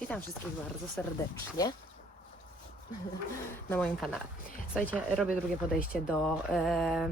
Witam wszystkich bardzo serdecznie na moim kanale. Słuchajcie, robię drugie podejście do, e,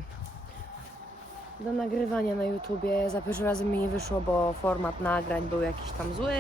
do nagrywania na YouTubie. Za pierwszym razem mi nie wyszło, bo format nagrań był jakiś tam zły.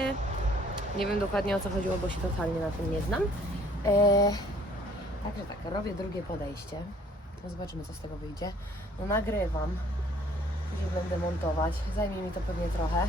Nie wiem dokładnie o co chodziło, bo się totalnie na tym nie znam. E, także tak, robię drugie podejście. No zobaczymy, co z tego wyjdzie. No nagrywam. Później będę montować. Zajmie mi to pewnie trochę.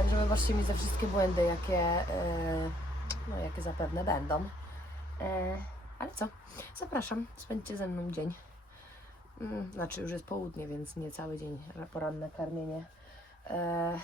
Także wybaczcie mi za wszystkie błędy, jakie, e, no, jakie zapewne będą. E, ale co? Zapraszam, spędźcie ze mną dzień. Mm, Znaczy już jest południe, więc nie cały dzień ra- poranne karmienie. E,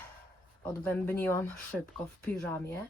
odbębniłam szybko w piżamie,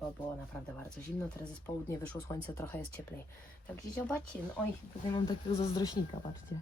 bo było naprawdę bardzo zimno. Teraz jest południe, wyszło słońce, trochę jest cieplej. Także zobaczcie, no oj, tutaj mam takiego zazdrośnika, patrzcie.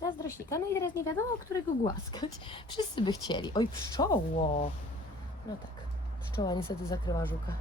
Zazdrośnika, no i teraz nie wiadomo, którego głaskać. Wszyscy by chcieli. Oj, pszczoło! No tak, pszczoła niestety zakryła żuka.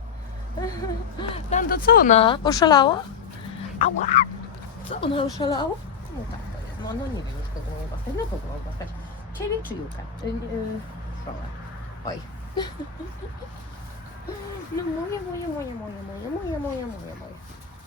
To co ona? Oszalała? Ała! Co ona oszalała? No tak, to jest. No, no nie wiem już kogo mam głaskać. No kogo mam głaskać? Ciebie czy Jukę? Y, y, pszczołę. Oj. No moje, moje, moje, moje, moje, moje, moje, moje, moje.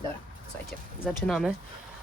Dobra, słuchajcie, zaczynamy.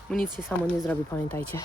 Mu nic się samo nie zrobi, pamiętajcie.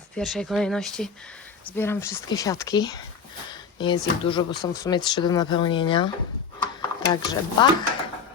W pierwszej kolejności zbieram wszystkie siatki. Nie jest ich dużo, bo są w sumie trzy do napełnienia. Także bach,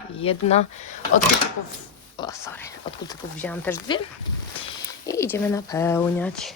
jedna. Od kucyków, o sorry, od wzięłam też dwie. I idziemy napełniać.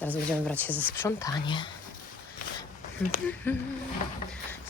Zaraz będziemy brać się za sprzątanie.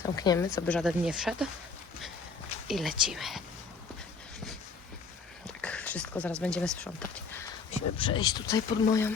Zamkniemy, co by żaden nie wszedł. I lecimy. Tak, wszystko zaraz będziemy sprzątać. Musimy przejść tutaj pod moją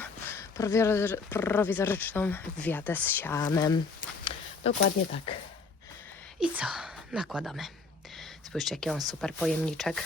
prowizoryczną wiatę z sianem. Dokładnie tak. I co? Nakładamy. Spójrzcie, jaki mam super pojemniczek.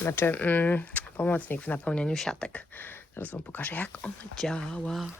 Znaczy, mm, pomocnik w napełnianiu siatek. Zaraz Wam pokażę, jak on działa.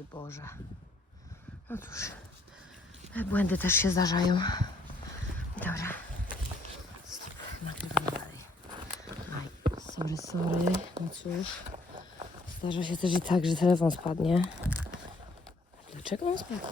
Oj Boże. No cóż, błędy też się zdarzają. Dobra. Stop, nagrywam dalej. Aj, sorry, sorry. No cóż. Zdarza się też i tak, że telefon spadnie. Dlaczego on spadł?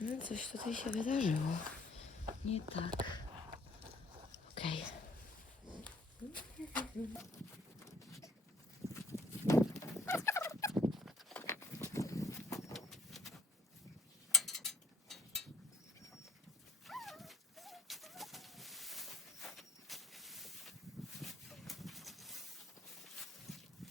No, coś tutaj się wydarzyło. Nie tak. Okej.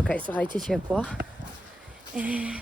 Okej, słuchajcie, ciepło. Eee,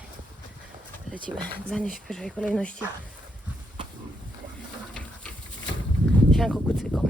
Lecimy. Zanieść w pierwszej kolejności sianko kucykom.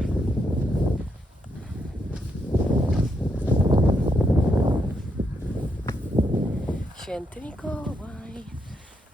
Święty Mikołaj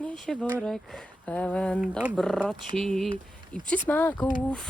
niesie worek pełen dobroci i przysmaków.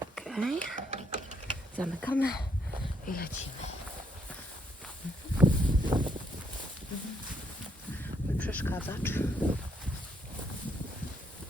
Okej. Zamykamy i lecimy. Mój przeszkadzacz.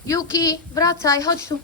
Yuki, wracaj, chodź tu.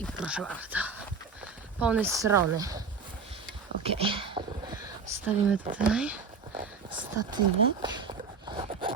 I proszę bardzo. Pony strony. Ok. Stawimy tutaj statywek.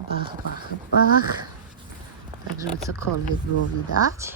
Bach, bach, bach. Tak, żeby cokolwiek było widać.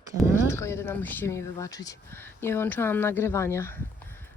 Ok. tylko jedyna musicie mi wybaczyć. Nie wyłączyłam nagrywania,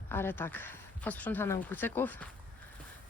ale tak, posprzątane u kucyków.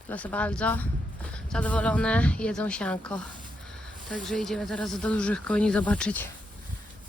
Proszę bardzo, zadowolone, jedzą sianko. Także idziemy teraz do dużych koni zobaczyć,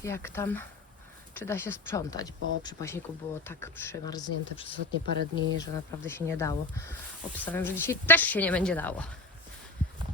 jak tam, czy da się sprzątać, bo przy paśniku było tak przymarznięte przez ostatnie parę dni, że naprawdę się nie dało. Obstawiam, że dzisiaj też się nie będzie dało.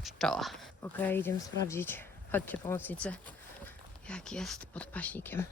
Pszczoła. Okej, idziemy sprawdzić. Chodźcie pomocnicy, jak jest pod paśnikiem.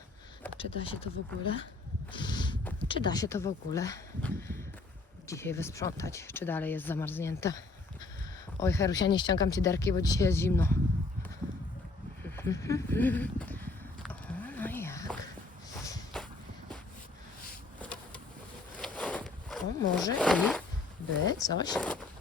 Czy da się to w ogóle? Czy da się to w ogóle dzisiaj wysprzątać? Czy dalej jest zamarznięte? Oj, Herusia, nie ściągam ci derki, bo dzisiaj jest zimno. O, no jak? O, może i by coś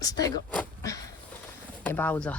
z tego. Nie bardzo.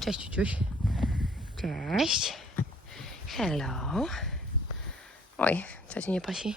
Cześć, ciuciuś. Cześć. Hello. Oj, co ci nie pasi?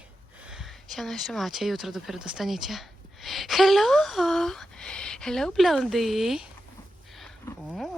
Siano jeszcze macie, jutro dopiero dostaniecie. Hello! Hello, blondy. O,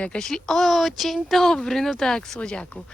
jakaś... li- O, dzień dobry, no tak, słodziaku.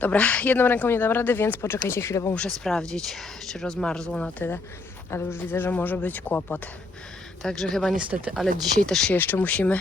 Dobra, jedną ręką nie dam rady, więc poczekajcie chwilę, bo muszę sprawdzić, czy rozmarzło na tyle. Ale już widzę, że może być kłopot. Także chyba niestety, ale dzisiaj też się jeszcze musimy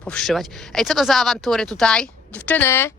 powstrzymać. Ej, co to za awantury tutaj? Dziewczyny!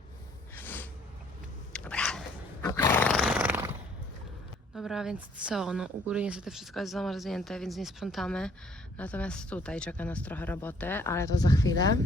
Dobra. Więc co? No u góry niestety wszystko jest zamarznięte, więc nie sprzątamy. Natomiast tutaj czeka nas trochę roboty, ale to za chwilę.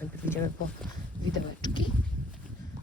Najpierw idziemy po widełeczki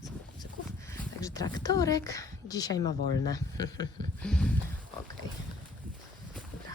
samochodzików. Także traktorek dzisiaj ma wolne. Okej. Dobra.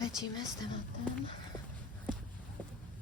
Lecimy z tematem.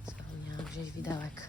Co, miałam wziąć widełek.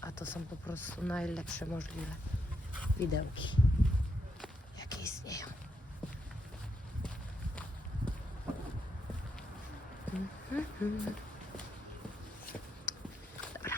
A to są po prostu najlepsze możliwe widełki, jakie istnieją. Mhm. Dobra.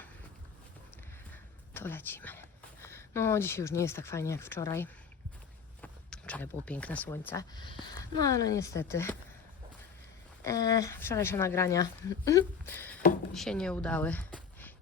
To lecimy. No, dzisiaj już nie jest tak fajnie jak wczoraj. Wczoraj było piękne słońce. No, ale niestety e, wczorajsze nagrania się nie udały.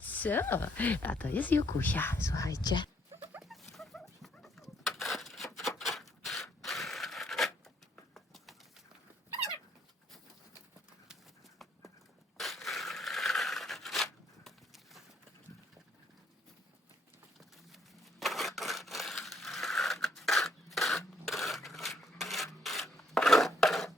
Co? A to jest Jukusia, słuchajcie.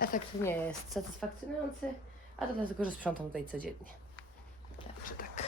Efekt nie jest satysfakcjonujący, a to dlatego, że sprzątam tutaj codziennie. Także tak,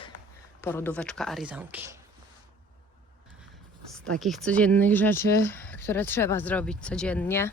porodóweczka Arizonki. Z takich codziennych rzeczy, które trzeba zrobić codziennie,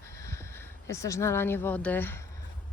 jest też nalanie wody.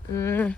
Mm.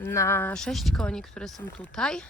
Na 6 koni, które są tutaj,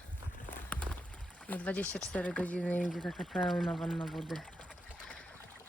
na 24 godziny idzie taka pełna wanna wody.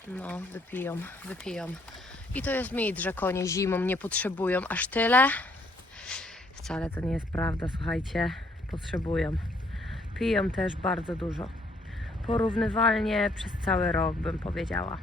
No, wypiją, wypiją. I to jest mit, że konie zimą nie potrzebują aż tyle. Wcale to nie jest prawda, słuchajcie. Potrzebują. Piją też bardzo dużo. Porównywalnie przez cały rok bym powiedziała.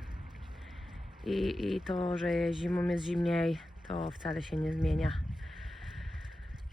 I, i to, że zimą jest zimniej, to wcale się nie zmienia.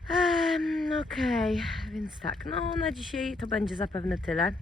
Em, Okej, więc tak, no na dzisiaj to będzie zapewne tyle.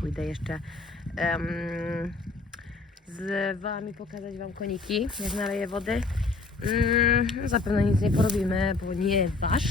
Pójdę jeszcze em, z Wami pokazać Wam koniki, jak naleję wody. Mm, zapewne nic nie porobimy, ponieważ,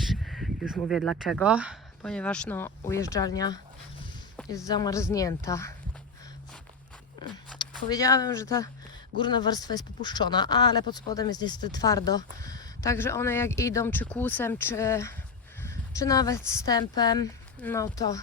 już mówię dlaczego, ponieważ no ujeżdżalnia jest zamarznięta. Powiedziałabym, że ta górna warstwa jest popuszczona, ale pod spodem jest niestety twardo. Także one jak idą czy kłusem, czy, czy nawet stępem, no to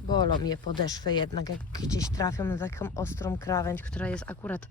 bolą je podeszwy jednak, jak gdzieś trafią na taką ostrą krawędź, która jest akurat,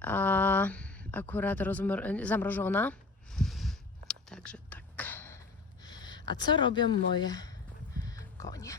a, akurat zamrożona. Także tak. A co robią moje konie?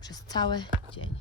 Przez cały dzień.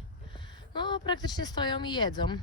No, praktycznie stoją i jedzą.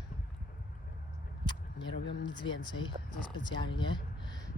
Nie robią nic więcej za specjalnie.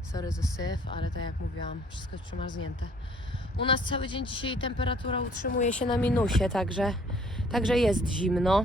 Sorry za syf, ale tak jak mówiłam, wszystko jest przemarznięte. U nas cały dzień dzisiaj temperatura utrzymuje się na minusie, także, także jest zimno.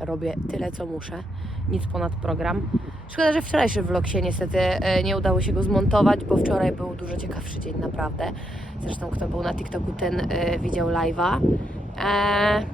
Robię tyle, co muszę. Nic ponad program. Szkoda, że wczorajszy vlog się niestety e, nie udało się go zmontować, bo wczoraj był dużo ciekawszy dzień, naprawdę. Zresztą kto był na TikToku, ten e, widział live'a. Eee,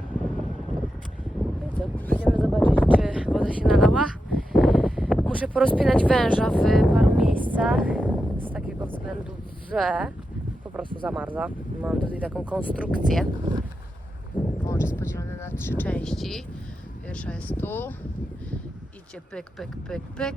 no co, idziemy zobaczyć, czy woda się nalała. Muszę porozpinać węża w paru miejscach z takiego względu, że prostu zamarza. Mam tutaj taką konstrukcję. Wąż jest podzielony na trzy części. Pierwsza jest tu. Idzie pyk, pyk, pyk, pyk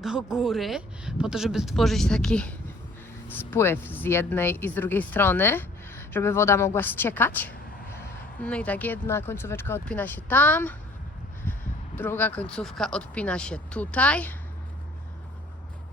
do góry, po to, żeby stworzyć taki spływ z jednej i z drugiej strony, żeby woda mogła ściekać. No i tak, jedna końcóweczka odpina się tam, druga końcówka odpina się tutaj.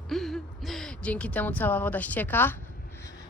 Dzięki temu cała woda ścieka.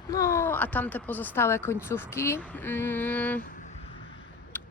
No, a tamte pozostałe końcówki mm,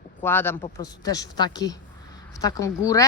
układam po prostu też w, taki, w taką górę.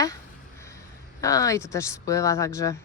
No i to też spływa, także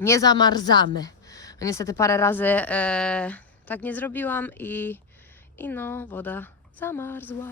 nie zamarzamy. No, niestety parę razy e, tak nie zrobiłam i, i no, woda zamarzła.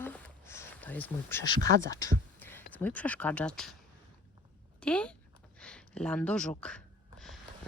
To jest mój przeszkadzacz. To jest mój przeszkadzacz. Ty? Lando Żuk.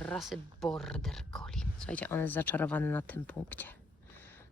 Rasy Border Collie. Słuchajcie, on jest zaczarowany na tym punkcie.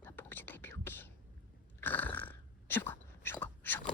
Na punkcie tej piłki. Szybko, szybko, szybko.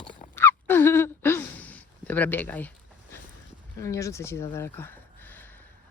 Dobra, biegaj. No, nie rzucę ci za daleko.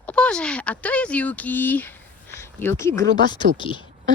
O Boże, a to jest Yuki. Yuki gruba stuki.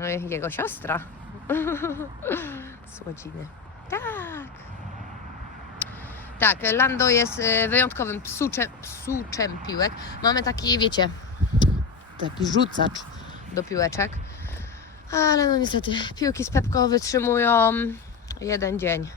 No jego siostra. Słodziny. Tak. Tak, Lando jest e, wyjątkowym psuczem, psuczem piłek. Mamy taki, wiecie, taki rzucacz do piłeczek. Ale no niestety, piłki z Pepko wytrzymują jeden dzień.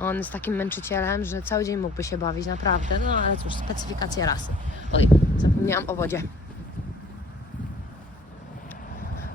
On jest takim męczycielem, że cały dzień mógłby się bawić, naprawdę. No ale cóż, specyfikacja rasy. Oj, zapomniałam o wodzie.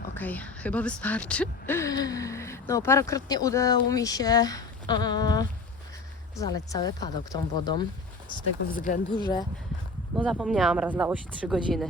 Okej, chyba wystarczy. No, parokrotnie udało mi się e, zaleć cały padok tą wodą. Z tego względu, że no zapomniałam, raz lało się 3 godziny.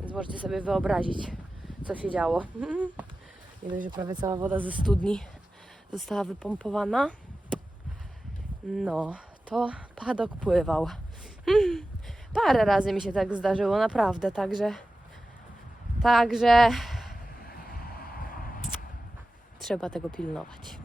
Więc możecie sobie wyobrazić, co się działo. Nie dość, że prawie cała woda ze studni została wypompowana. No, to padok pływał. Parę razy mi się tak zdarzyło, naprawdę, także. Także. Trzeba tego pilnować.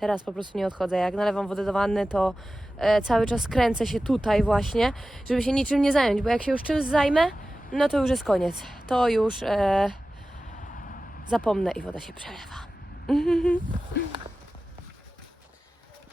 Teraz po prostu nie odchodzę. Jak nalewam wodę do wanny, to e, cały czas kręcę się tutaj właśnie, żeby się niczym nie zająć, bo jak się już czymś zajmę, no to już jest koniec. To już e, zapomnę i woda się przelewa.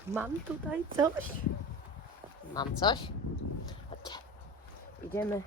Mam tutaj coś. Mam coś. Chodźcie. Idziemy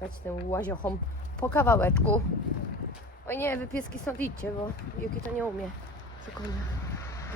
dać tę łaziochom po kawałeczku. Oj nie, wy pieski stąd idźcie, bo Yuki to nie umie. Przy koniach.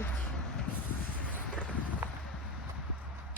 Idź.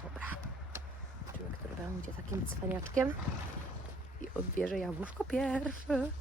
Dobra. Zobaczymy, który będzie takim cwaniaczkiem i odbierze jabłuszko pierwszy.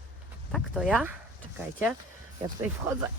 Tak, to ja. Czekajcie. Ja tutaj wchodzę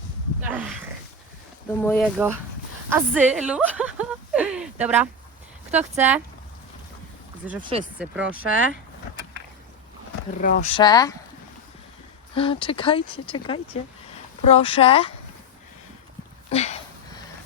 do mojego azylu. Dobra. Kto chce? Widzę, że wszyscy. Proszę. Proszę. Czekajcie, czekajcie. Proszę.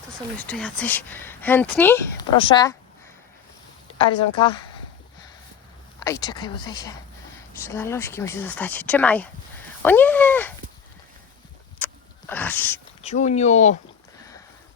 Tu są jeszcze jacyś chętni. Proszę. Arizonka. Aj, czekaj, bo tutaj się... Jeszcze lalośki musi zostać. Trzymaj. O nie! Aż, ciuniu.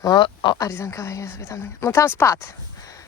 O, o, Arizonka weźmie sobie tam. No tam spadł.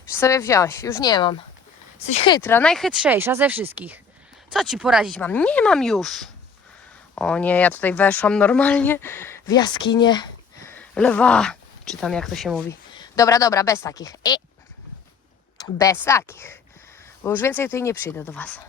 Już sobie wziąłeś. Już nie mam. Jesteś chytra, najchytrzejsza ze wszystkich. Co ci poradzić mam? Nie mam już. O nie, ja tutaj weszłam normalnie w jaskinię lwa. Czy tam jak to się mówi. Dobra, dobra, bez takich. I... Bez takich. Bo już więcej tutaj nie przyjdę do was.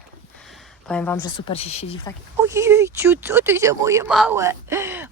Powiem wam, że super się siedzi w takim... Ojejciu, co ty za moje małe?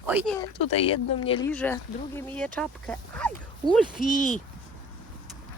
Oj nie, tutaj jedno mnie liże, drugie mi je czapkę. Aj, Ulfi!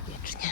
Wiecznie.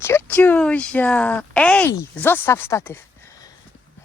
Ciuciusia! Ej, zostaw statyw.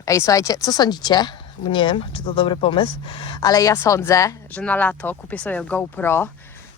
Ej, słuchajcie, co sądzicie? bo nie wiem, czy to dobry pomysł, ale ja sądzę, że na lato kupię sobie GoPro,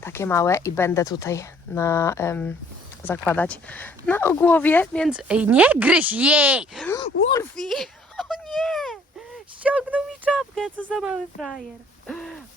takie małe i będę tutaj na em, zakładać na ogłowie, więc ej, nie gryź jej! Wolfie! O nie! Ściągnął mi czapkę, co za mały frajer.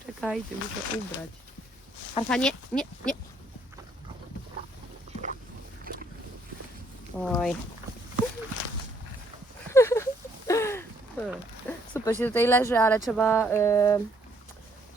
Czekajcie, muszę ubrać. Arfa, nie, nie, nie. Oj. Super się tutaj leży, ale trzeba y,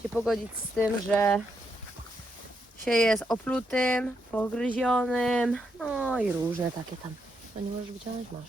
się pogodzić z tym, że się jest oplutym, pogryzionym, no i różne takie tam. No nie możesz wyciągnąć? Masz.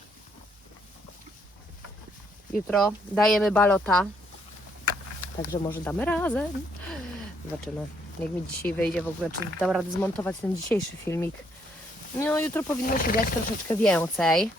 Jutro dajemy balota, także może damy razem. Zobaczymy, jak mi dzisiaj wyjdzie w ogóle, czy dam radę zmontować ten dzisiejszy filmik. No, jutro powinno się dać troszeczkę więcej.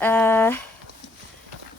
Eee,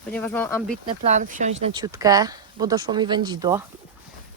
ponieważ mam ambitny plan wsiąść na ciutkę, bo doszło mi wędzidło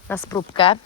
na spróbkę.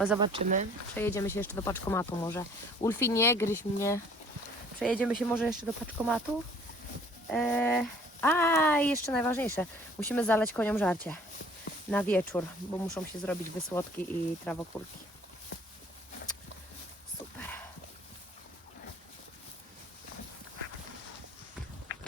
Ale zobaczymy. Przejedziemy się jeszcze do paczkomatu może. Ulfi, nie gryź mnie. Przejedziemy się może jeszcze do paczkomatu. Eee, a, jeszcze najważniejsze. Musimy zalać koniom żarcie na wieczór, bo muszą się zrobić wysłodki i trawokulki. Super.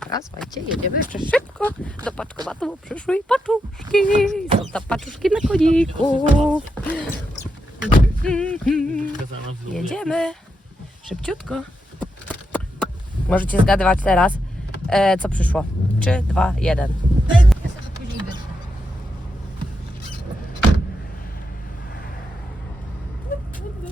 Teraz, słuchajcie, jedziemy jeszcze szybko do paczkomatu, bo przyszły paczuszki. Są tam paczuszki na koników. Jedziemy. Szybciutko. Możecie zgadywać teraz, e, co przyszło. 3, 2, 1. Ja sobie później wyszłam.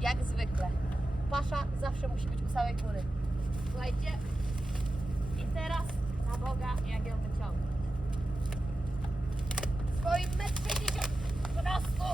Jak zwykle. Pasza zawsze musi być u samej góry. Słuchajcie. I teraz na Boga, jak ją wyciągnąć. Swoim metr 60 wzrostu.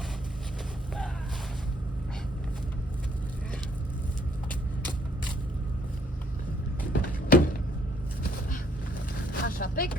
Pasza pyk.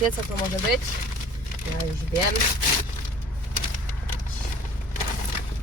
Co to może być? Ja już wiem.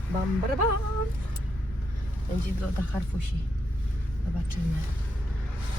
Bam, bam, bam. Będzie do harfusi. Zobaczymy.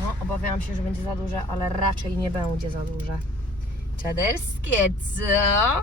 No, obawiałam się, że będzie za duże, ale raczej nie będzie za duże. Czaderskie, co?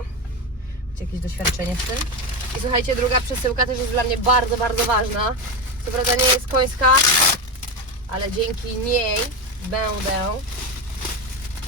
Macie jakieś doświadczenie w tym? I słuchajcie, druga przesyłka też jest dla mnie bardzo, bardzo ważna. Co prawda nie jest końska, ale dzięki niej będę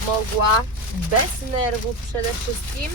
mogła bez nerwów przede wszystkim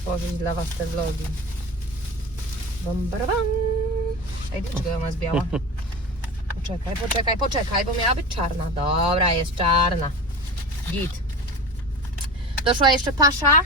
tworzyć dla Was te vlogi. Bam, bam, bam. Ej, dlaczego ona jest biała? Poczekaj, poczekaj, poczekaj, bo miała być czarna. Dobra, jest czarna. Git. Doszła jeszcze pasza,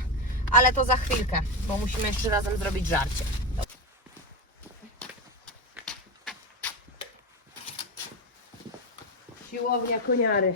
ale to za chwilkę, bo musimy jeszcze razem zrobić żarcie. Siłownia koniary.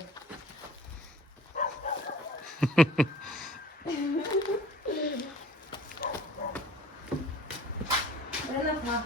Renata.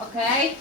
Okej.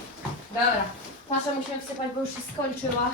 Dobra. Paszę musimy wsypać, bo już się skończyła.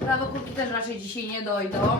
Prawokulki też raczej dzisiaj nie dojdą.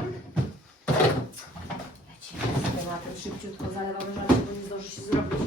Lecimy z tematem szybciutko, zalewamy żarcie, bo nie zdąży się zrobić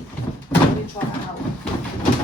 wieczora. Oj.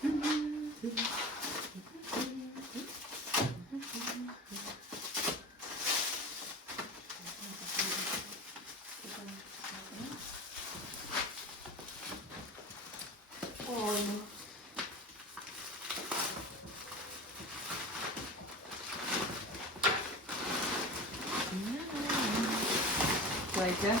Słuchajcie,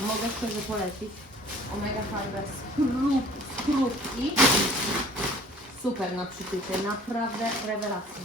mogę szczerze polecić Omega Harvest skrup, skrupki. Super na przytycie, naprawdę rewelacja.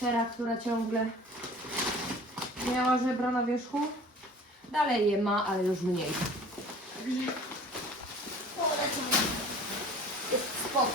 Fera, która ciągle miała żebra na wierzchu, dalej je ma, ale już mniej. Także polecam. Jest spoko.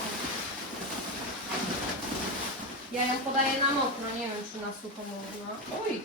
Ja ją podaję na mokro, nie wiem czy na sucho można. Oj!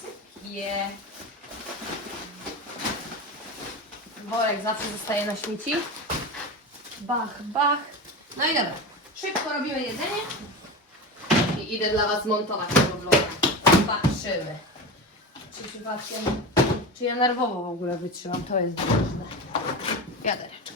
Sypie. Worek zawsze zostaje na śmieci. Bach, bach. No i dobra. Szybko robimy jedzenie. I Idę dla Was montować tego vloga. Patrzymy. Czy przypadkiem... Czy ja nerwowo w ogóle wytrzymam? To jest ważne. Wiadereczka.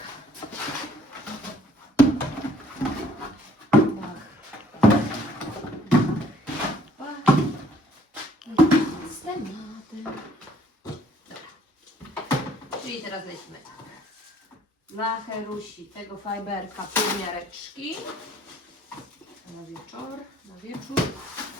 Pach. Pach. Z tematem. Tak. Dla Herusi tego fajberka półmiareczki. Na wieczór, na wieczór.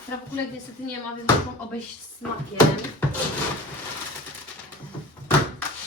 Trawkulek niestety nie ma, więc muszą obejść smakiem.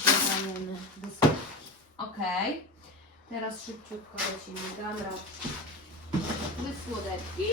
Dodajemy do smaku. Okej. Teraz szybciutko lecimy. Dam raz. Wysłodeczki.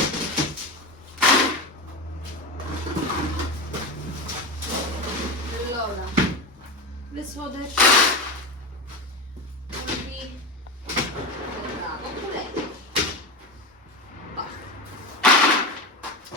Wysłodeczki. I brawo, kulek. Pach.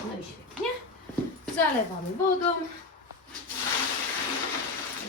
No i świetnie. Zalewamy wodą.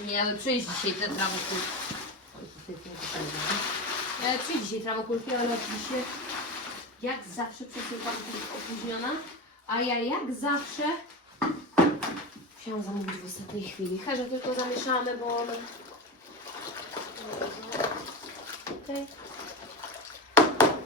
Miały przyjść dzisiaj te trawokulki. Nie. Miały przyjść dzisiaj trawokulki, ale oczywiście jak zawsze przesyłam opóźniona. A ja jak zawsze musiałam zamówić w ostatniej chwili. Herze tylko zamieszamy, bo one... Okej.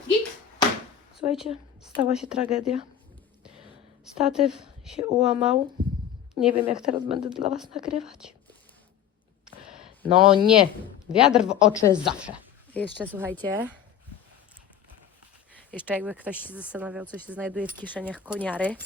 Git. Słuchajcie, stała się tragedia. Statyw się ułamał. Nie wiem, jak teraz będę dla Was nagrywać. No nie, wiatr w oczy zawsze. Jeszcze słuchajcie. Jeszcze jakby ktoś się zastanawiał, co się znajduje w kieszeniach koniary.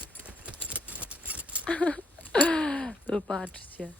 To patrzcie.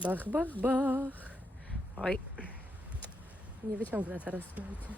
Bach, bach, bach. Oj. Nie wyciągnę teraz, słuchajcie.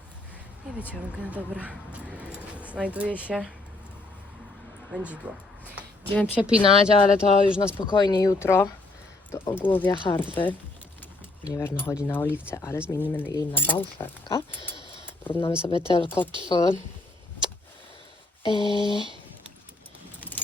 Nie wyciągnę, dobra. Znajduje się wędzidło. Będziemy przepinać, ale to już na spokojnie jutro do ogłowia harfy. Ponieważ no chodzi na oliwce, ale zmienimy jej na bałszerka. Porównamy sobie tylko trzy. Eee,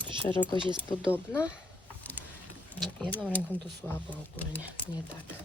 szerokość jest podobna. Jedną ręką to słabo ogólnie. Nie tak.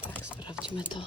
Tak, sprawdźmy to.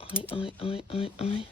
Oj, oj, oj, oj, oj.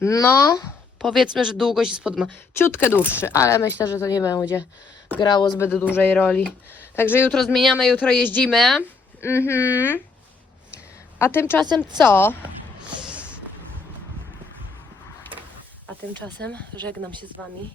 No, powiedzmy, że długość jest podobna. Ciutkę dłuższy, ale myślę, że to nie będzie grało zbyt dużej roli. Także jutro zmieniamy, jutro jeździmy. Mhm. A tymczasem co? A tymczasem żegnam się z Wami.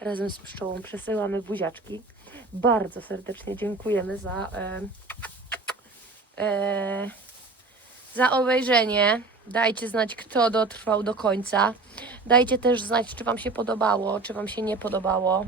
Razem z pszczołą przesyłamy buziaczki. Bardzo serdecznie dziękujemy za, e, e, za obejrzenie. Dajcie znać, kto dotrwał do końca. Dajcie też znać, czy Wam się podobało, czy Wam się nie podobało,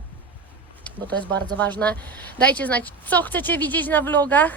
bo to jest bardzo ważne. Dajcie znać, co chcecie widzieć na vlogach,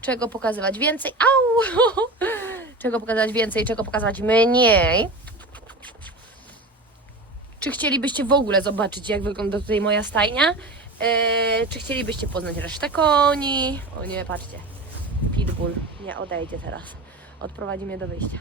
czego pokazywać więcej. Au! czego pokazywać więcej, czego pokazywać mniej. Czy chcielibyście w ogóle zobaczyć, jak wygląda tutaj moja stajnia? Eee, czy chcielibyście poznać resztę koni? O nie, patrzcie. Pitbull nie odejdzie teraz. Odprowadzi mnie do wyjścia.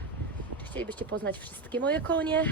Czy chcielibyście poznać wszystkie moje konie?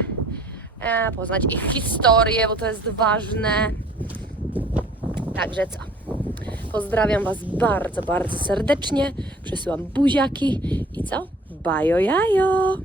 Eee, poznać ich historię, bo to jest ważne. Także co? Pozdrawiam Was bardzo, bardzo serdecznie. Przesyłam buziaki i co? Bajo jajo!